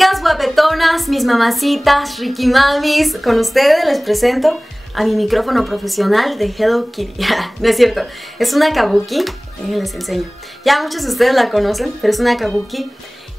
Chicas guapetonas, mis mamacitas, Ricky Mamis, con ustedes les presento a mi micrófono profesional de Hello Kitty. no es cierto, es una kabuki, les enseño. Ya muchos de ustedes la conocen, pero es una kabuki.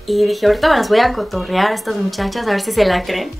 Y dije, ahorita me las voy a cotorrear a estas muchachas, a ver si se la creen.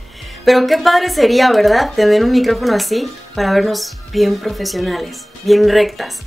Pero qué padre sería, ¿verdad? Tener un micrófono así para vernos bien profesionales, bien rectas.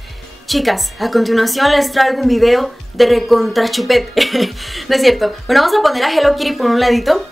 Chicas, a continuación les traigo un video de recontrachupete. no es cierto. Bueno, vamos a poner a Hello Kitty por un ladito.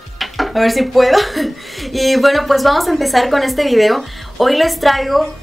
A ver si puedo. y bueno, pues vamos a empezar con este video. Hoy les traigo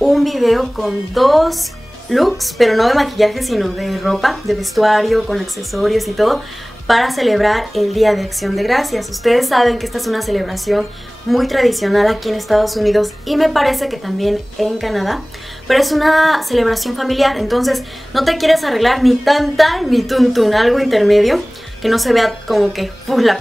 un video con dos looks, pero no de maquillaje, sino de ropa, de vestuario, con accesorios y todo, para celebrar el Día de Acción de Gracias. Ustedes saben que esta es una celebración muy tradicional aquí en Estados Unidos y me parece que también en Canadá, pero es una celebración familiar, entonces no te quieres arreglar ni tan tan ni tun tun, algo intermedio que no se vea como que la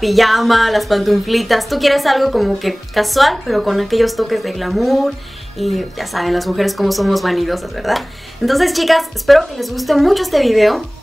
pijama, las pantuflitas, tú quieres algo como que casual, pero con aquellos toques de glamour y ya saben las mujeres como somos vanidosas, ¿verdad? Entonces chicas, espero que les guste mucho este video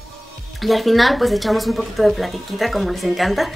y al final pues echamos un poquito de platiquita como les encanta.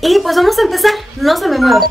Y pues vamos a empezar, no se me muevan.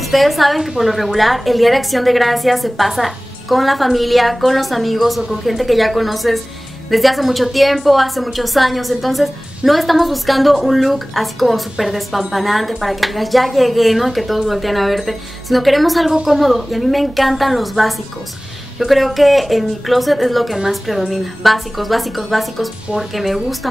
Ustedes saben que por lo regular el Día de Acción de Gracias se pasa con la familia, con los amigos o con gente que ya conoces desde hace mucho tiempo, hace muchos años, entonces no estamos buscando un look así como súper despampanante para que digas ya llegué, ¿no? Y que todos voltean a verte, sino queremos algo cómodo y a mí me encantan los básicos. Yo creo que en mi closet es lo que más predomina. Básicos, básicos, básicos porque me gusta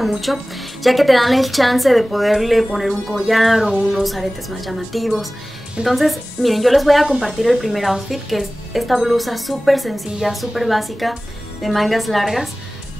mucho, ya que te dan el chance de poderle poner un collar o unos aretes más llamativos. Entonces, miren, yo les voy a compartir el primer outfit, que es esta blusa súper sencilla, súper básica, de mangas largas,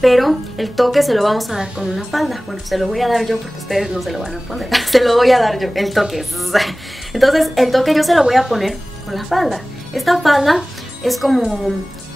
pero el toque se lo vamos a dar con una falda. Bueno, se lo voy a dar yo porque ustedes no se lo van a poner. se lo voy a dar yo, el toque. Entonces, el toque yo se lo voy a poner con la falda. Esta falda es como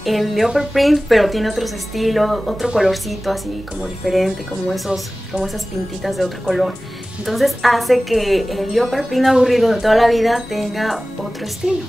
el leopard print, pero tiene otros estilos, otro colorcito así como diferente, como, esos, como esas pintitas de otro color. Entonces hace que el leopard print aburrido de toda la vida tenga otro estilo.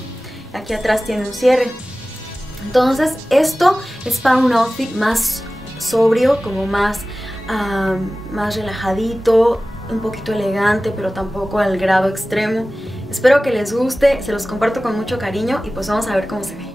Aquí atrás tiene un cierre. Entonces esto es para un outfit más sobrio, como más, más relajadito, un poquito elegante, pero tampoco al grado extremo. Espero que les guste, se los comparto con mucho cariño y pues vamos a ver cómo se ve.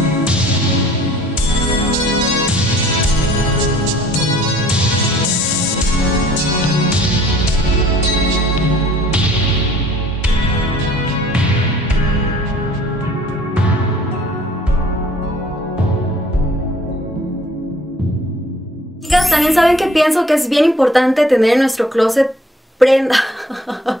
También saben que pienso que es bien importante tener en nuestro closet.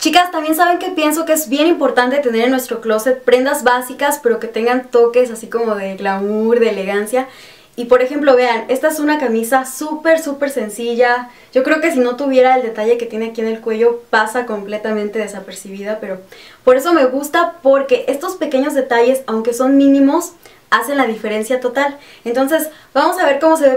Chicas, también saben que pienso que es bien importante tener en nuestro closet prendas básicas, pero que tengan toques así como de glamour, de elegancia. Y por ejemplo, vean, esta es una camisa súper, súper sencilla. Yo creo que si no tuviera el detalle que tiene aquí en el cuello, pasa completamente desapercibida, pero por eso me gusta, porque estos pequeños detalles, aunque son mínimos, hacen la diferencia total. Entonces, vamos a ver cómo se ve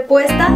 puesta.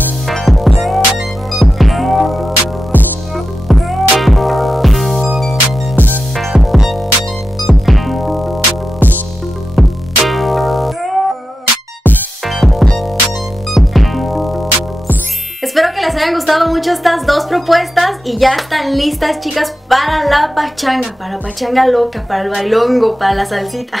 Espero que les hayan gustado mucho estas dos propuestas y ya están listas chicas para la pachanga, para la pachanga loca, para el bailongo, para la salsita.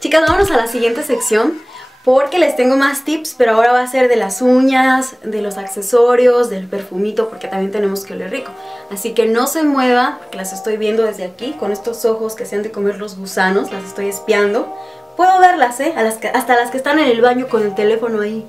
Chicas, vámonos a la siguiente sección porque les tengo más tips, pero ahora va a ser de las uñas, de los accesorios, del perfumito, porque también tenemos que oler rico. Así que no se mueva, porque las estoy viendo desde aquí, con estos ojos que se han de comer los gusanos, las estoy espiando. Puedo verlas, ¿eh? hasta las que están en el baño con el teléfono ahí,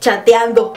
chateando.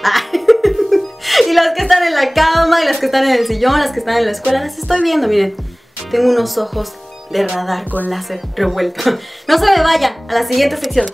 y las que están en la cama, y las que están en el sillón, las que están en la escuela, las estoy viendo, miren. Tengo unos ojos de radar con láser revuelto. No se me vayan a la siguiente sección.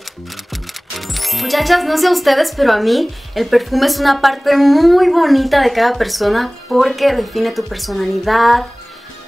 Muchachas, no sé ustedes, pero a mí el perfume es una parte muy bonita de cada persona porque define tu personalidad.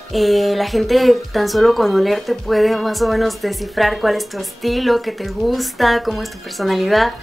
Eh, la gente tan solo con olerte puede más o menos descifrar cuál es tu estilo, qué te gusta, cómo es tu personalidad.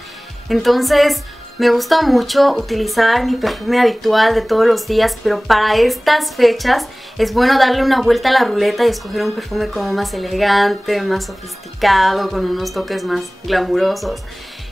Entonces, me gusta mucho utilizar mi perfume habitual de todos los días, pero para estas fechas es bueno darle una vuelta a la ruleta y escoger un perfume como más elegante, más sofisticado, con unos toques más glamurosos.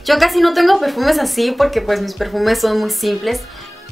Yo casi no tengo perfumes así porque pues mis perfumes son muy simples,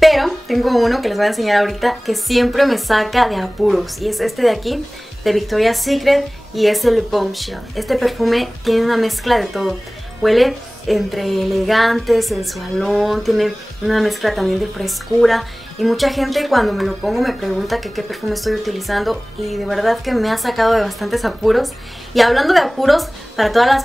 pero tengo uno que les voy a enseñar ahorita que siempre me saca de apuros y es este de aquí, de Victoria's Secret y es el Bombshell. Este perfume tiene una mezcla de todo. Huele entre elegante, sensualón, tiene una mezcla también de frescura y mucha gente cuando me lo pongo me pregunta que qué perfume estoy utilizando y de verdad que me ha sacado de bastantes apuros. Y hablando de apuros, para todas las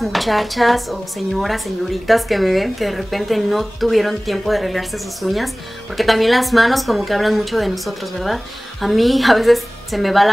muchachas o señoras, señoritas que me ven que de repente no tuvieron tiempo de arreglarse sus uñas, porque también las manos como que hablan mucho de nosotros, ¿verdad? A mí a veces se me va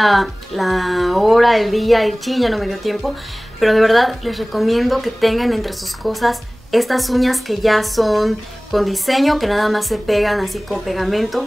la, hora, el día y ching, ya no me dio tiempo, pero de verdad les recomiendo que tengan entre sus cosas estas uñas que ya son con diseño, que nada más se pegan así con pegamento.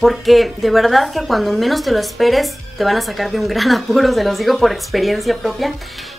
Porque de verdad que cuando menos te lo esperes te van a sacar de un gran apuro, se los digo por experiencia propia.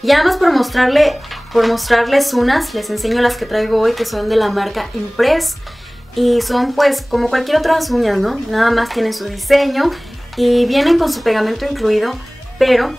Y además por mostrarle, por mostrarles unas, les enseño las que traigo hoy que son de la marca Impress. Y son pues como cualquier otra uñas, ¿no? Nada más tienen su diseño y vienen con su pegamento incluido, pero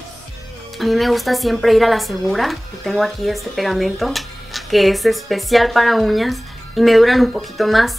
a mí me gusta siempre ir a la segura. Y tengo aquí este pegamento que es especial para uñas y me duran un poquito más.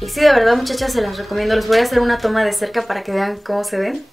Y sí, de verdad muchachas se las recomiendo. Les voy a hacer una toma de cerca para que vean cómo se ven.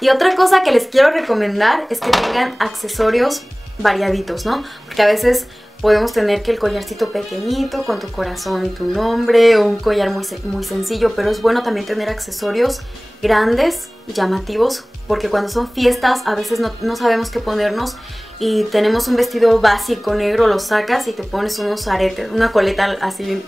Y otra cosa que les quiero recomendar es que tengan accesorios variaditos, ¿no? Porque a veces podemos tener que el collarcito pequeñito con tu corazón y tu nombre o un collar muy, muy sencillo, pero es bueno también tener accesorios grandes y llamativos porque cuando son fiestas a veces no, no sabemos qué ponernos y tenemos un vestido básico negro, lo sacas y te pones unos aretes, una coleta así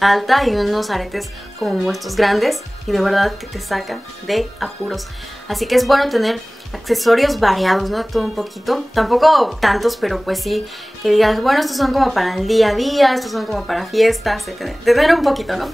alta y unos aretes como estos grandes y de verdad que te sacan de apuros. Así que es bueno tener accesorios variados, ¿no? Todo un poquito. Tampoco tantos, pero pues sí, que digas, bueno, estos son como para el día a día, estos son como para fiestas, de tener, un poquito, ¿no?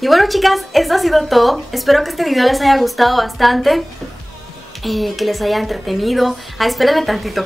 Y bueno, chicas, esto ha sido todo. Espero que este video les haya gustado bastante, eh, que les haya entretenido. Ah, espérenme tantito.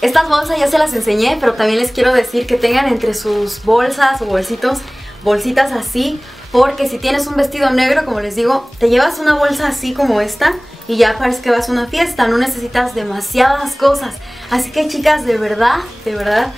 Estas bolsas ya se las enseñé, pero también les quiero decir que tengan entre sus bolsas o bolsitos, bolsitas así, porque si tienes un vestido negro, como les digo, te llevas una bolsa así como esta y ya parece que vas a una fiesta, no necesitas demasiadas cosas. Así que chicas, de verdad, de verdad,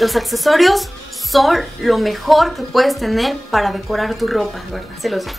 los accesorios son lo mejor que puedes tener para decorar tu ropa, verdad, se los digo.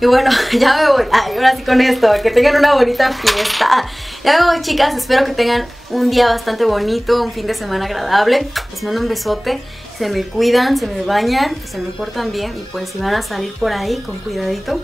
Y bueno, ya me voy. Ay, ahora sí con esto. Que tengan una bonita fiesta. Ya me voy, chicas. Espero que tengan un día bastante bonito, un fin de semana agradable. Les mando un besote. Se me cuidan, se me bañan, se me portan bien. Y pues si van a salir por ahí, con cuidadito.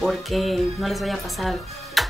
Porque no les vaya a pasar algo.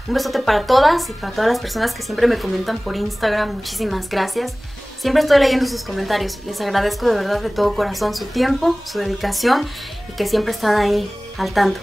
Un besote para todas y para todas las personas que siempre me comentan por Instagram. Muchísimas gracias. Siempre estoy leyendo sus comentarios. Les agradezco de verdad de todo corazón su tiempo, su dedicación y que siempre están ahí al tanto.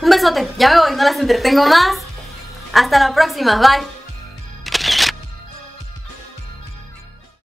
Un besote, ya me voy, no las entretengo más. Hasta la próxima, bye.